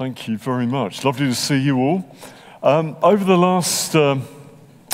Thank you very much. Lovely to see you all. Um, over the last, um,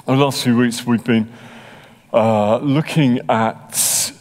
the last few weeks, we've been uh, looking at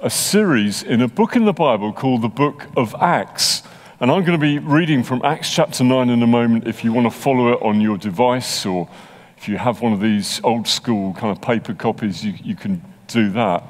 a series in a book in the Bible called the Book of Acts. And I'm going to be reading from Acts chapter 9 in a moment if you want to follow it on your device or if you have one of these old school kind of paper copies, you, you can do that.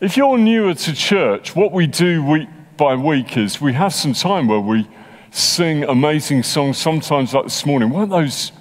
If you're newer to church, what we do week by week is we have some time where we sing amazing songs, sometimes like this morning. Weren't those?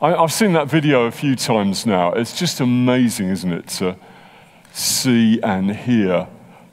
I, have seen that video a few times now. It's just amazing, isn't it, to see and hear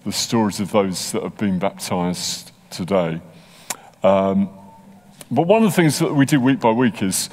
the stories of those that have been baptized today. Um, but one of the things that we do week by week is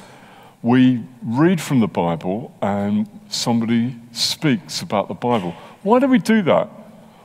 we read from the Bible and somebody speaks about the Bible. Why do we do that?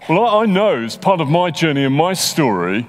Well, I know as part of my journey and my story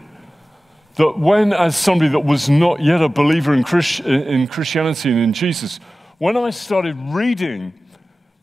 that when, as somebody that was not yet a believer in, Christ, in Christianity and in Jesus, when I started reading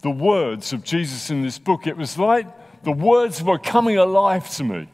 the words of Jesus in this book, it was like the words were coming alive to me.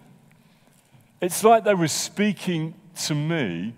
It's like they were speaking to me.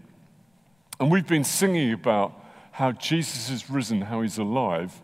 And we've been singing about how Jesus is risen, how he's alive.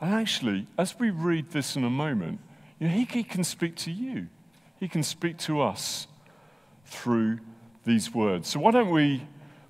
And actually, as we read this in a moment, you know, he, he can speak to you, he can speak to us through these words. So, why don't we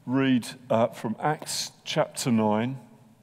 read uh, from Acts chapter 9?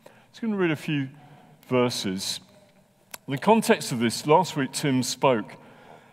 I'm just going to read a few verses. In The context of this, last week Tim spoke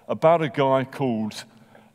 about a guy called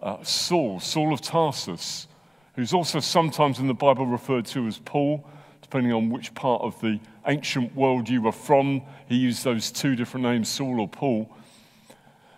uh, Saul, Saul of Tarsus, who's also sometimes in the Bible referred to as Paul, depending on which part of the ancient world you were from. He used those two different names, Saul or Paul.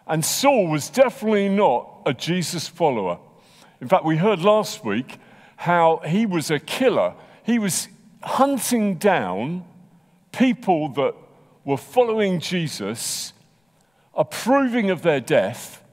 And Saul was definitely not a Jesus follower. In fact, we heard last week how he was a killer. He was hunting down people that were following Jesus, approving of their death,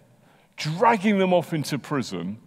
dragging them off into prison.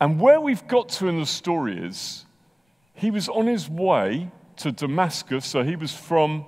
And where we've got to in the story is he was on his way to Damascus, so he was from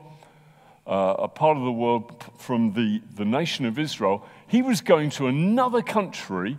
uh, a part of the world, from the, the nation of Israel. He was going to another country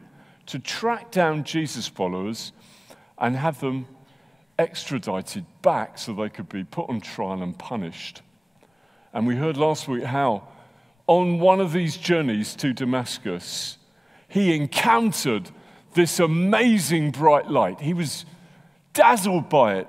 to track down Jesus followers and have them extradited back so they could be put on trial and punished. And we heard last week how, on one of these journeys to Damascus, he encountered this amazing bright light. He was dazzled by it.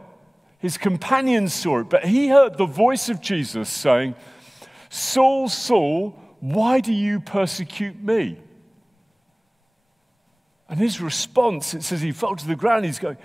His companions saw it, but he heard the voice of Jesus saying, Saul, Saul, why do you persecute me? And his response, it says he fell to the ground. He's going,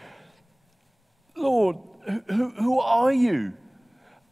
Lord, who, who are you?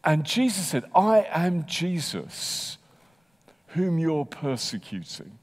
And Jesus said, I am Jesus, whom you're persecuting.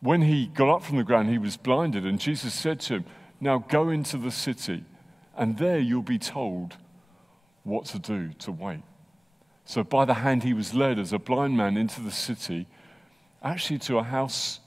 When he got up from the ground, he was blinded, and Jesus said to him, Now go into the city, and there you'll be told what to do to wait. So, by the hand, he was led as a blind man into the city actually to a house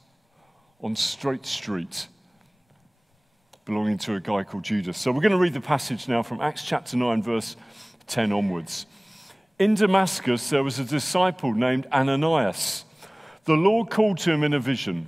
on Straight Street belonging to a guy called Judas. So we're going to read the passage now from Acts chapter 9, verse 10 onwards. In Damascus, there was a disciple named Ananias. The Lord called to him in a vision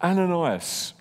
Ananias.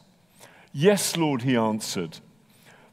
Yes, Lord, he answered.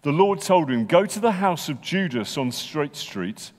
The Lord told him, Go to the house of Judas on Straight Street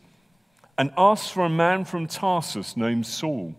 and ask for a man from Tarsus named Saul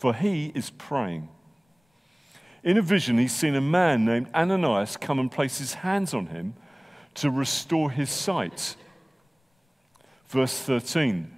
for he is praying. In a vision, he's seen a man named Ananias come and place his hands on him to restore his sight. Verse 13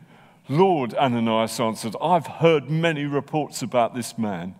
Lord, Ananias answered, I've heard many reports about this man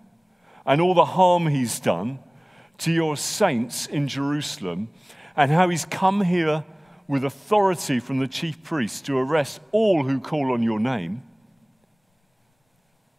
and all the harm he's done to your saints in Jerusalem, and how he's come here with authority from the chief priests to arrest all who call on your name.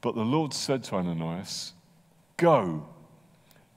But the Lord said to Ananias, Go,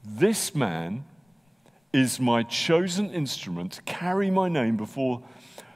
this man is my chosen instrument to carry my name before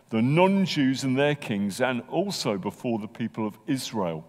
the non Jews and their kings, and also before the people of Israel.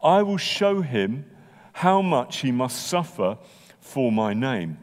I will show him how much he must suffer for my name.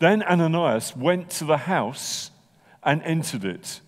Then Ananias went to the house and entered it.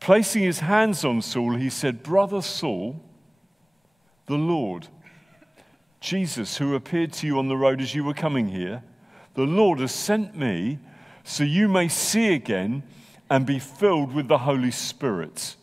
Placing his hands on Saul, he said, Brother Saul, the Lord, Jesus, who appeared to you on the road as you were coming here, The Lord has sent me so you may see again and be filled with the Holy Spirit.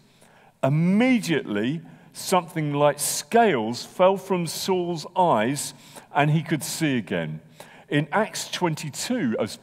Immediately, something like scales fell from Saul's eyes and he could see again. In Acts 22, as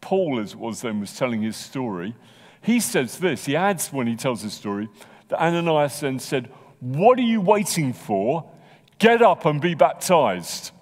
Paul, as it was then, was telling his story, he says this. He adds when he tells his story that Ananias then said, What are you waiting for? Get up and be baptized.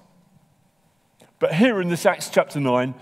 But here in this Acts chapter 9,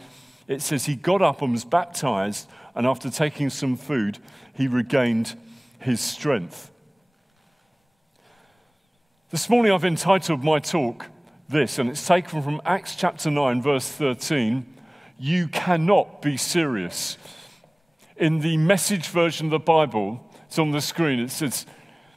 it says he got up and was baptized, and after taking some food, he regained his strength. This morning I've entitled my talk this, and it's taken from Acts chapter 9, verse 13. You cannot be serious. In the message version of the Bible, it's on the screen, it says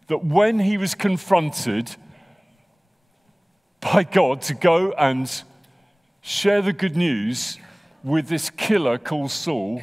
that when he was confronted by God to go and share the good news with this killer called Saul,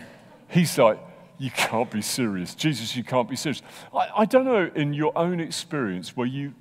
he's like, You can't be serious. Jesus, you can't be serious. I, I don't know in your own experience where you,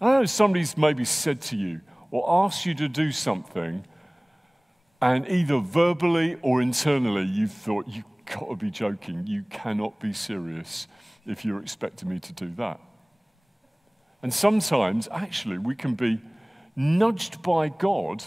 I don't know, somebody's maybe said to you or asked you to do something, and either verbally or internally you've thought, You've got to be joking. You cannot be serious if you're expecting me to do that. And sometimes, actually, we can be nudged by God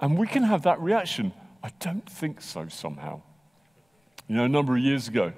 and we can have that reaction. I don't think so somehow. You know, a number of years ago,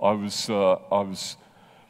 I was, uh, I was,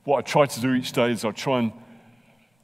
what I try to do each day is I try and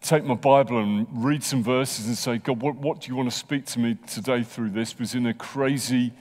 take my Bible and read some verses and say, God, what, what do you want to speak to me today through this? Was in a crazy,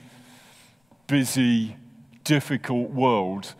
busy, difficult world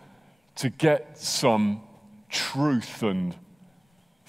to get some truth and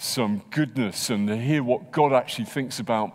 some goodness and to hear what God actually thinks about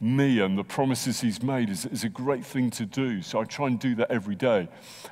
me and the promises he's made is, is a great thing to do. So I try and do that every day.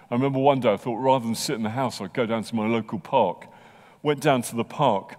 I remember one day I thought rather than sit in the house, I'd go down to my local park. Went down to the park,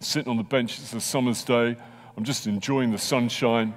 sitting on the bench. It's a summer's day. I'm just enjoying the sunshine.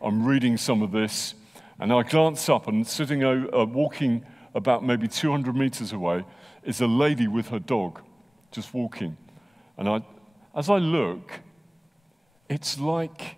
I'm reading some of this. And I glance up and sitting, uh, walking about maybe 200 meters away, is a lady with her dog just walking. And I, as I look, it's like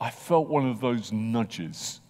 I felt one of those nudges.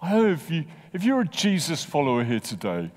I don't know if, you, if you're a Jesus follower here today,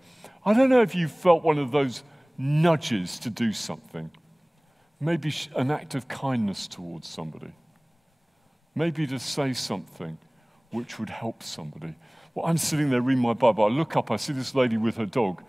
I don't know if you felt one of those nudges to do something. Maybe an act of kindness towards somebody. Maybe to say something which would help somebody. Well, I'm sitting there reading my Bible. I look up, I see this lady with her dog,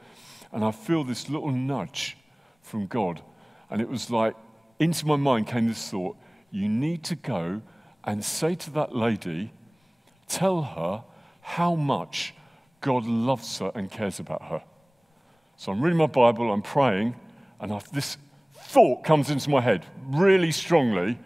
and I feel this little nudge from God. And it was like, into my mind came this thought you need to go and say to that lady, tell her how much God loves her and cares about her. So I'm reading my Bible, I'm praying, and I, this thought comes into my head really strongly,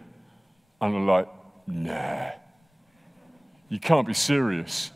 and I'm like, nah, you can't be serious.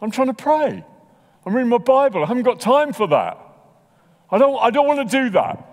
I'm trying to pray. I'm reading my Bible. I haven't got time for that. I don't, I don't want to do that.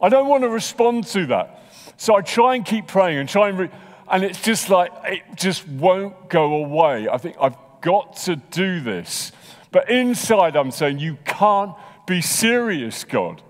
I don't want to respond to that. So I try and keep praying and try and. Re- and it's just like, it just won't go away. I think I've got to do this. But inside, I'm saying, you can't be serious, God.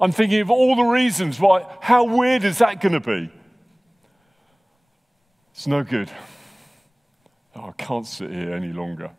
I'm thinking of all the reasons why. How weird is that going to be? It's no good. Oh, I can't sit here any longer.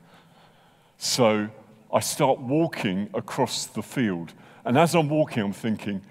So I start walking across the field. And as I'm walking, I'm thinking,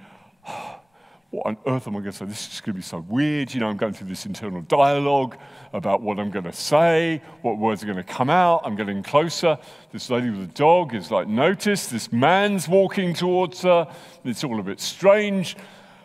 oh, what on earth am I going to say? This is going to be so weird. You know, I'm going through this internal dialogue about what I'm going to say, what words are going to come out. I'm getting closer. This lady with the dog is like, notice this man's walking towards her. It's all a bit strange.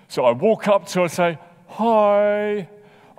So I walk up to her and say, Hi,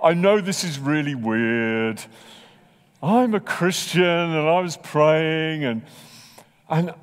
I know this is really weird. I'm a Christian and I was praying and, and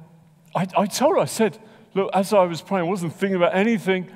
I, I told her, I said, look, as I was praying, I wasn't thinking about anything.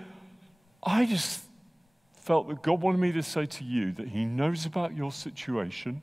I just felt that God wanted me to say to you that He knows about your situation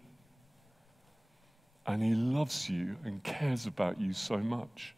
and He loves you and cares about you so much.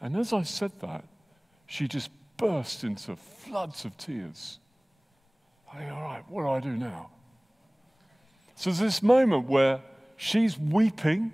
And as I said that, she just burst into floods of tears. I think, all right, what do I do now? So there's this moment where she's weeping,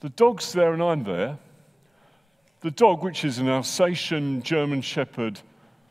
the dog's there and I'm there. The dog, which is an Alsatian German Shepherd,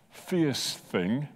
fierce thing,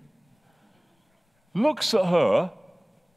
looks at her,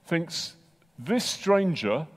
thinks, This stranger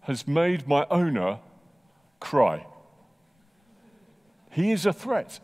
has made my owner cry. He is a threat.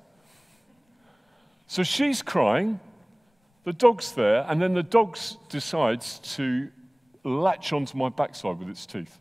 So she's crying, the dog's there, and then the dog decides to latch onto my backside with its teeth.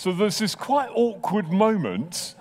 So there's this quite awkward moment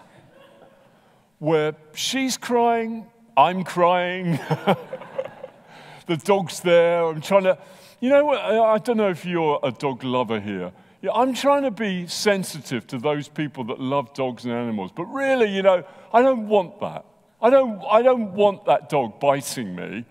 where she's crying, I'm crying, the dog's there, I'm trying to, you know, I don't know if you're a dog lover here. Yeah, I'm trying to be sensitive to those people that love dogs and animals, but really, you know, I don't want that. I don't, I don't want that dog biting me.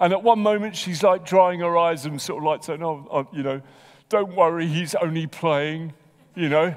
And at one moment, she's like drying her eyes and sort of like saying, Oh, oh you know, don't worry, he's only playing you know.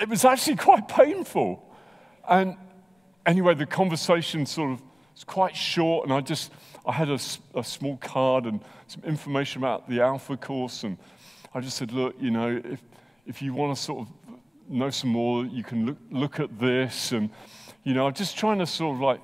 it was actually quite painful. And anyway, the conversation sort of was quite short, and I just I had a, a, small card and some information about the Alpha course, and I just said, look, you know, if if you want to sort of know some more, you can look look at this, and you know, I'm just trying to sort of like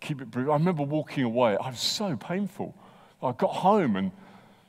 keep it brief. I remember walking away; I was so painful. I got home and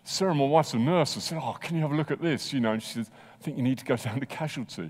Sarah, my wife's a nurse, I said, Oh, can you have a look at this? You know, and she said, I think you need to go down to casualty.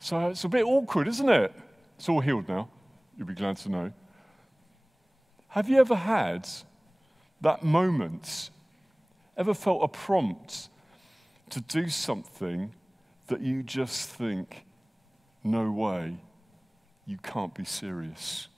So it's a bit awkward, isn't it? It's all healed now. You'll be glad to know. Have you ever had that moment, ever felt a prompt to do something that you just think, no way, you can't be serious?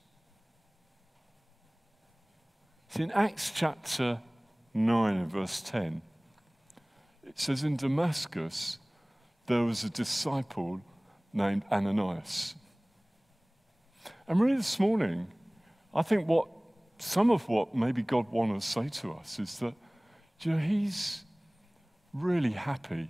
See, in Acts chapter 9 and verse 10, it says, In Damascus, there was a disciple named Ananias. And really, this morning, I think what some of what maybe God wants to say to us is that, you know, He's really happy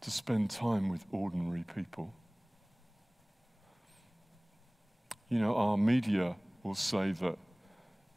to spend time with ordinary people. You know, our media will say that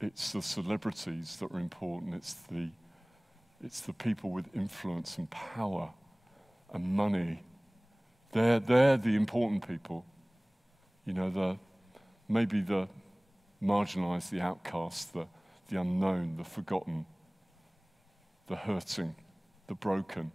it's the celebrities that are important. It's the, it's the people with influence and power and money. They're, they're the important people. You know, the, maybe the marginalized, the outcast, the, the unknown, the forgotten, the hurting, the broken,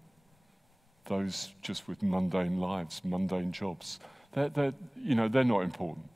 those just with mundane lives, mundane jobs. They're, they're, you know, they're not important.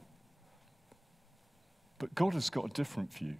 But God has got a different view.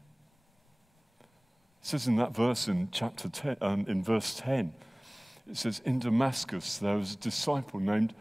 It says in that verse in chapter 10, um, in verse 10, it says, In Damascus there was a disciple named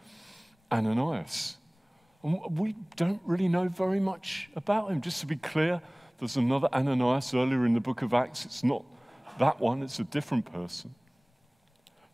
Ananias. And we don't really know very much about him. Just to be clear, there's another Ananias earlier in the book of Acts. It's not that one, it's a different person.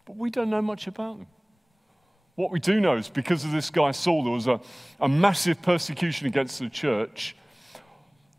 But we don't know much about him. What we do know is because of this guy Saul, there was a, a massive persecution against the church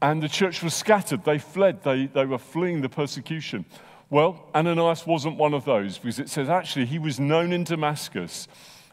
and the church was scattered. They fled, they, they were fleeing the persecution. Well, Ananias wasn't one of those because it says actually he was known in Damascus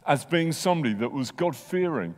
as being somebody that was God fearing,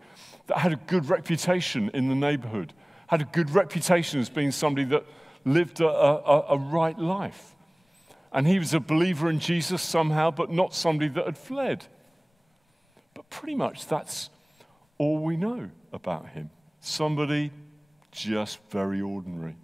that had a good reputation in the neighborhood, had a good reputation as being somebody that lived a, a, a right life. And he was a believer in Jesus somehow, but not somebody that had fled. But pretty much that's all we know about him. Somebody just very ordinary.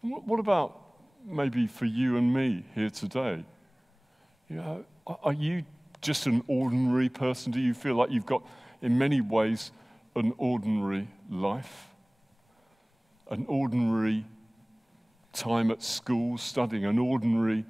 What about maybe for you and me here today? You know, are you just an ordinary person? Do you feel like you've got, in many ways, an ordinary life? An ordinary time at school studying, an ordinary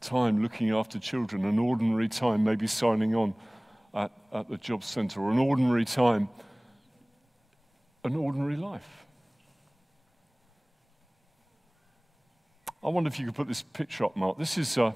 time looking after children, an ordinary time maybe signing on at, at the job center, or an ordinary time an ordinary life. I wonder if you could put this picture up, Mark. This is a,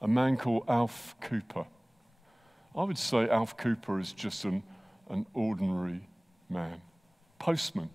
a man called Alf Cooper. I would say Alf Cooper is just an, an ordinary man. Postman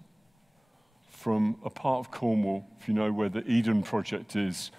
from a part of Cornwall, if you know where the Eden Project is.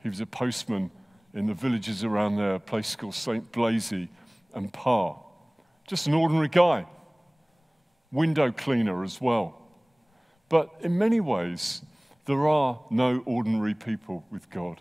He was a postman in the villages around there, a place called St. Blazey and Par. Just an ordinary guy window cleaner as well. But in many ways, there are no ordinary people with God.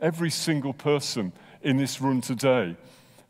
Every single person in this room today,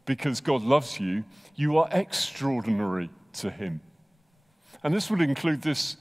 because God loves you, you are extraordinary to Him. And this would include this,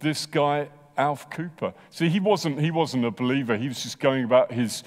this guy, Alf Cooper. See, he wasn't, he wasn't a believer, he was just going about his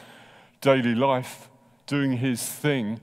daily life, doing his thing,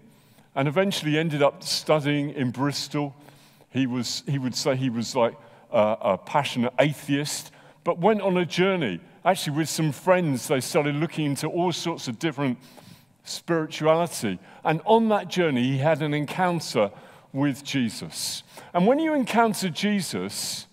and eventually ended up studying in Bristol. He, was, he would say he was like a, a passionate atheist, but went on a journey. Actually, with some friends, they started looking into all sorts of different spirituality. And on that journey, he had an encounter with Jesus. And when you encounter Jesus,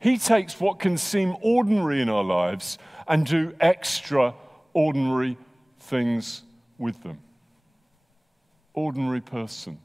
he takes what can seem ordinary in our lives and do extraordinary things with them. Ordinary person.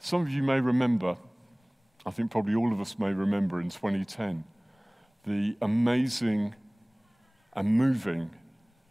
Some of you may remember, I think probably all of us may remember in 2010, the amazing and moving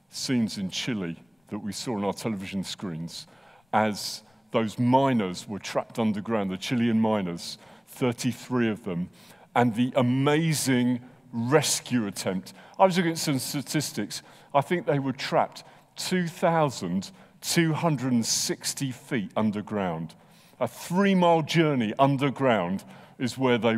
scenes in Chile that we saw on our television screens as those miners were trapped underground, the Chilean miners, 33 of them, and the amazing rescue attempt. I was looking at some statistics. I think they were trapped 2,260 feet underground. A three mile journey underground is where they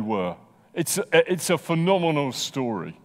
were. It's a, it's a phenomenal story.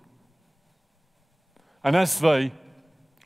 And as they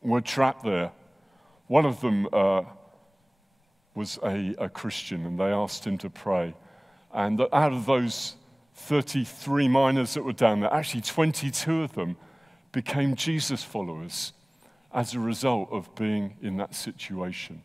were trapped there, one of them uh, was a, a Christian, and they asked him to pray. And out of those 33 miners that were down there, actually 22 of them became Jesus followers as a result of being in that situation.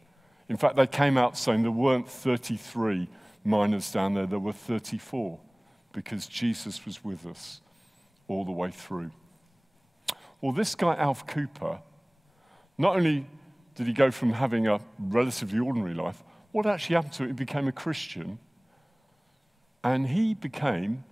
In fact, they came out saying there weren't 33 miners down there, there were 34 because Jesus was with us all the way through. Well, this guy, Alf Cooper, not only did he go from having a relatively ordinary life? What actually happened to it? He became a Christian and he became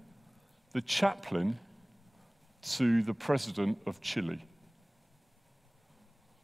the chaplain to the president of Chile.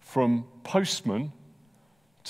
From postman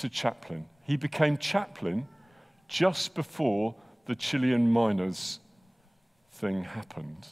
to chaplain. He became chaplain just before the Chilean miners thing happened.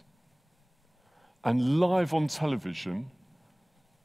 And live on television,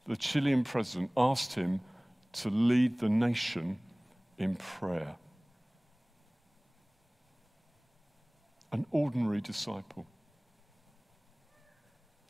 the Chilean president asked him to lead the nation in prayer. An ordinary disciple.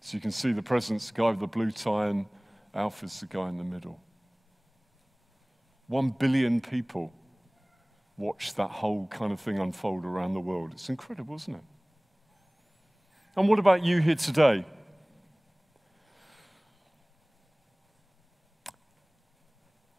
So you can see the president's the guy with the blue tie, and Alf's the guy in the middle. One billion people watched that whole kind of thing unfold around the world. It's incredible, isn't it? And what about you here today?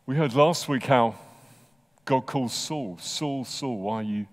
We heard last week how God calls Saul, Saul, Saul, why are you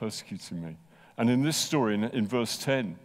persecuting me? And in this story, in, in verse 10,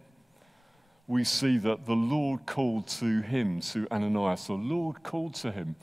we see that the Lord called to him, to Ananias, the Lord called to him,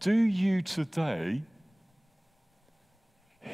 Do you today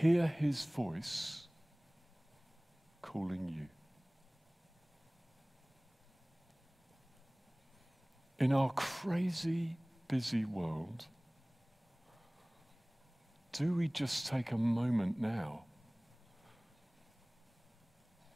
hear his voice calling you? In our crazy, busy world, do we just take a moment now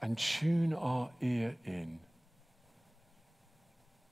and tune our ear in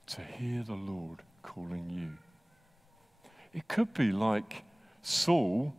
to hear the Lord calling you? It could be like Saul,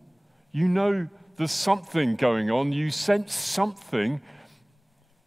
you know there's something going on, you sense something,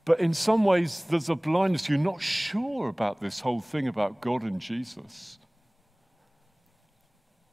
but in some ways there's a blindness. You're not sure about this whole thing about God and Jesus.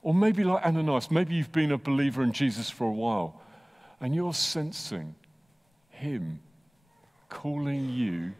Or maybe like Ananias, maybe you've been a believer in Jesus for a while and you're sensing Him calling you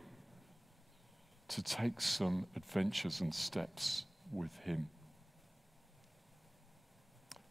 to take some adventures and steps with Him.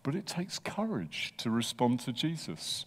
But it takes courage to respond to Jesus.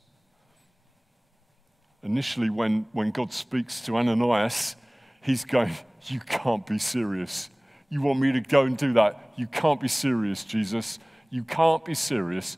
Initially, when, when God speaks to Ananias, he's going, You can't be serious. You want me to go and do that? You can't be serious, Jesus. You can't be serious.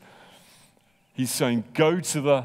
He's saying, Go to the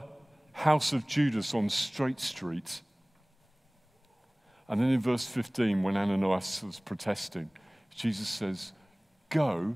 house of Judas on Straight Street. And then in verse 15, when Ananias was protesting, Jesus says, Go,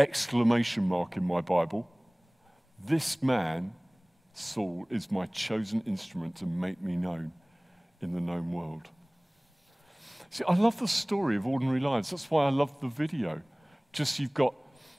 exclamation mark in my Bible. This man, Saul, is my chosen instrument to make me known in the known world. See, I love the story of ordinary lives. That's why I love the video. Just you've got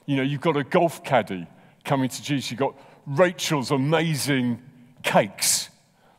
you know, you've got a golf caddy coming to Jesus. You've got Rachel's amazing cakes,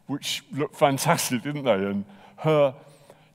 which look fantastic, didn't they? And her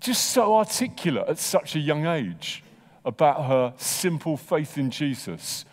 just so articulate at such a young age about her simple faith in Jesus.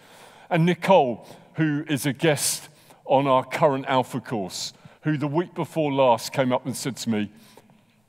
And Nicole, who is a guest on our current Alpha course, who the week before last came up and said to me,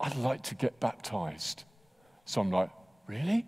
I'd like to get baptized. So I'm like, Really?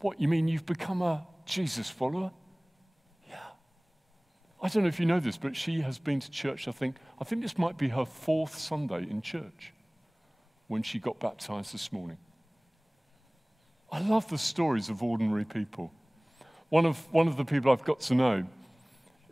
What, you mean you've become a Jesus follower? Yeah. I don't know if you know this, but she has been to church, I think, I think this might be her fourth Sunday in church when she got baptized this morning. I love the stories of ordinary people. One of, one of the people I've got to know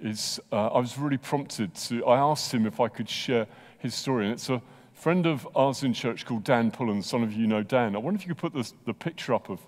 is, uh, I was really prompted to, I asked him if I could share his story, and it's a friend of ours in church called Dan Pullen. Some of you know Dan. I wonder if you could put this, the picture up of,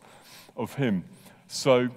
of him. So,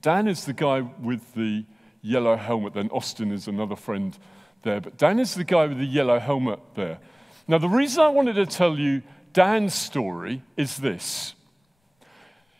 Dan is the guy with the yellow helmet, then Austin is another friend there. But Dan is the guy with the yellow helmet there. Now, the reason I wanted to tell you Dan's story is this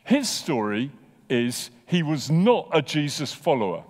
his story is he was not a Jesus follower.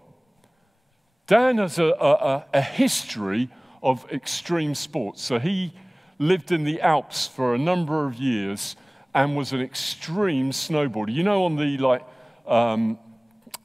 Dan has a, a, a history of extreme sports. So he lived in the Alps for a number of years and was an extreme snowboarder. You know, on the like, um,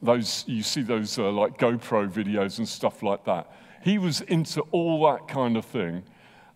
those, you see those uh, like GoPro videos and stuff like that. He was into all that kind of thing.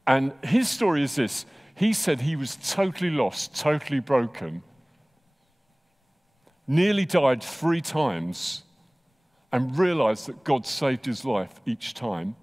And his story is this he said he was totally lost, totally broken, nearly died three times, and realized that God saved his life each time,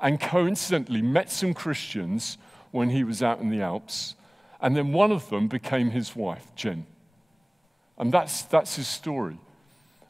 and coincidentally met some Christians when he was out in the Alps, and then one of them became his wife, Jen. And that's, that's his story.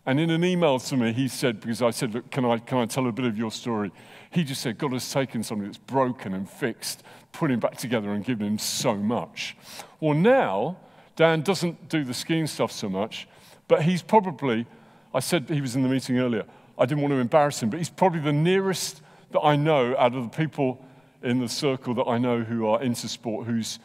And in an email to me, he said, because I said, Look, can I, can I tell a bit of your story? He just said, God has taken something that's broken and fixed, put him back together, and given him so much. Well, now, Dan doesn't do the skiing stuff so much, but he's probably, I said he was in the meeting earlier, I didn't want to embarrass him, but he's probably the nearest that I know out of the people in the circle that I know who are into sport, who's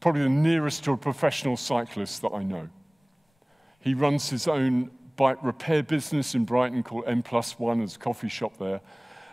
probably the nearest to a professional cyclist that I know. He runs his own bike repair business in Brighton called M Plus One, as a coffee shop there.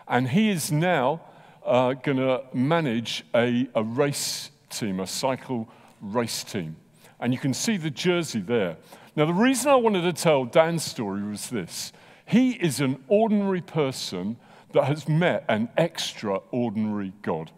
And he is now uh, going to manage a, a race team, a cycle race team. And you can see the jersey there. Now, the reason I wanted to tell Dan's story was this he is an ordinary person that has met an extraordinary God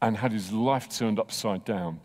and had his life turned upside down.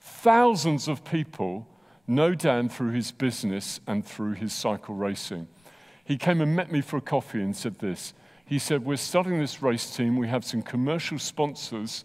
Thousands of people know Dan through his business and through his cycle racing. He came and met me for a coffee and said this. He said, We're starting this race team. We have some commercial sponsors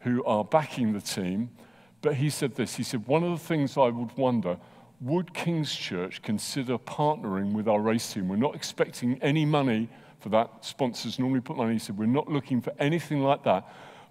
who are backing the team. But he said this He said, One of the things I would wonder would King's Church consider partnering with our race team? We're not expecting any money for that. Sponsors normally put money. He said, We're not looking for anything like that.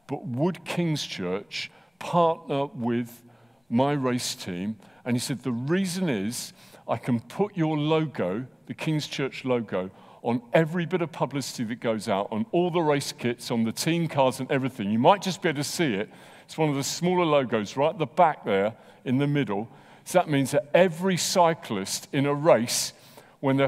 But would King's Church partner with my race team? And he said, The reason is I can put your logo, the King's Church logo, on every bit of publicity that goes out, on all the race kits, on the team cars and everything. You might just be able to see it. It's one of the smaller logos right at the back there in the middle. So that means that every cyclist in a race, when they're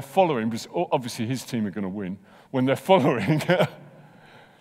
following, because obviously his team are going to win, when they're following,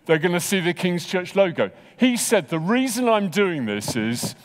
they're going to see the King's Church logo. He said, The reason I'm doing this is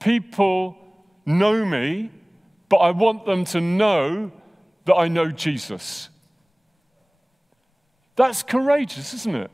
people know me, but I want them to know that I know Jesus. That's courageous, isn't it?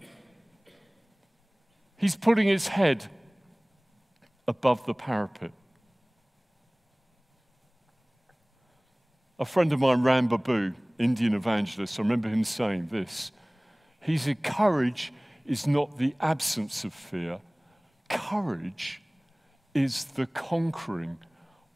He's putting his head above the parapet. A friend of mine, Ram Babu, Indian evangelist, I remember him saying this. He said, Courage is not the absence of fear, courage is the conquering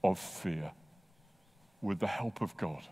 of fear with the help of God.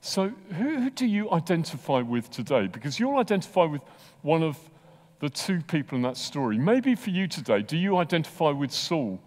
So, who, do you identify with today? Because you'll identify with one of the two people in that story. Maybe for you today, do you identify with Saul?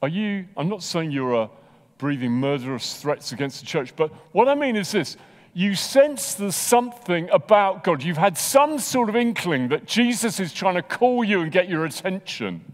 Are you, I'm not saying you're a breathing murderous threats against the church, but what I mean is this you sense there's something about God. You've had some sort of inkling that Jesus is trying to call you and get your attention,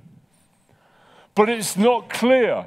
but it's not clear.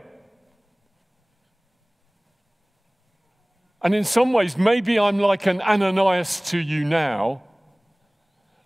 And in some ways, maybe I'm like an Ananias to you now,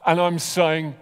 and I'm saying,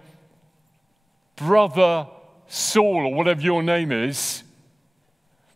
Brother Saul, or whatever your name is,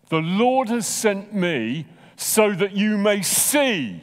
the Lord has sent me so that you may see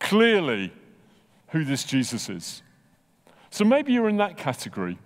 clearly who this Jesus is. So maybe you're in that category.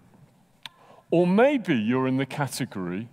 Or maybe you're in the category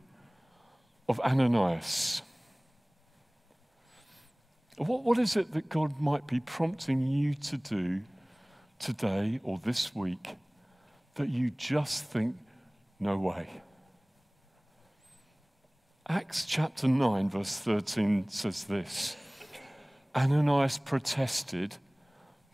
of Ananias. What, what is it that God might be prompting you to do today or this week that you just think, no way? Acts chapter 9, verse 13 says this Ananias protested,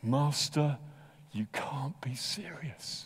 Master, you can't be serious.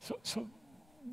So, so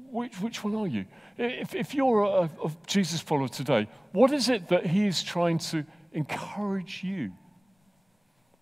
which, which one are you? If, if you're a, a Jesus follower today, what is it that he is trying to encourage you?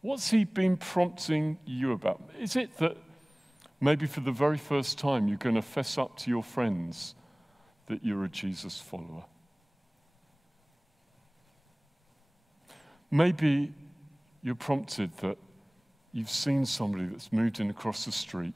What's he been prompting you about? Is it that maybe for the very first time you're going to fess up to your friends that you're a Jesus follower? Maybe you're prompted that you've seen somebody that's moved in across the street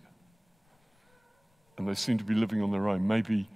and they seem to be living on their own. Maybe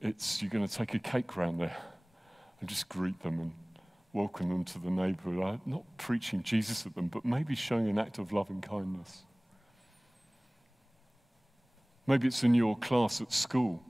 it's you're going to take a cake round there and just greet them and welcome them to the neighborhood. Not preaching Jesus at them, but maybe showing an act of love and kindness. Maybe it's in your class at school.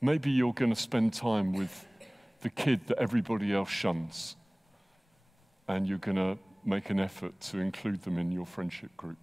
Maybe you're going to spend time with the kid that everybody else shuns, and you're going to make an effort to include them in your friendship group.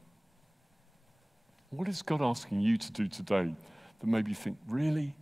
What is God asking you to do today that maybe you think, really?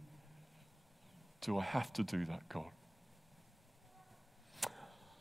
Do I have to do that, God?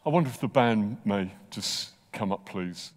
I wonder if the band may just come up, please.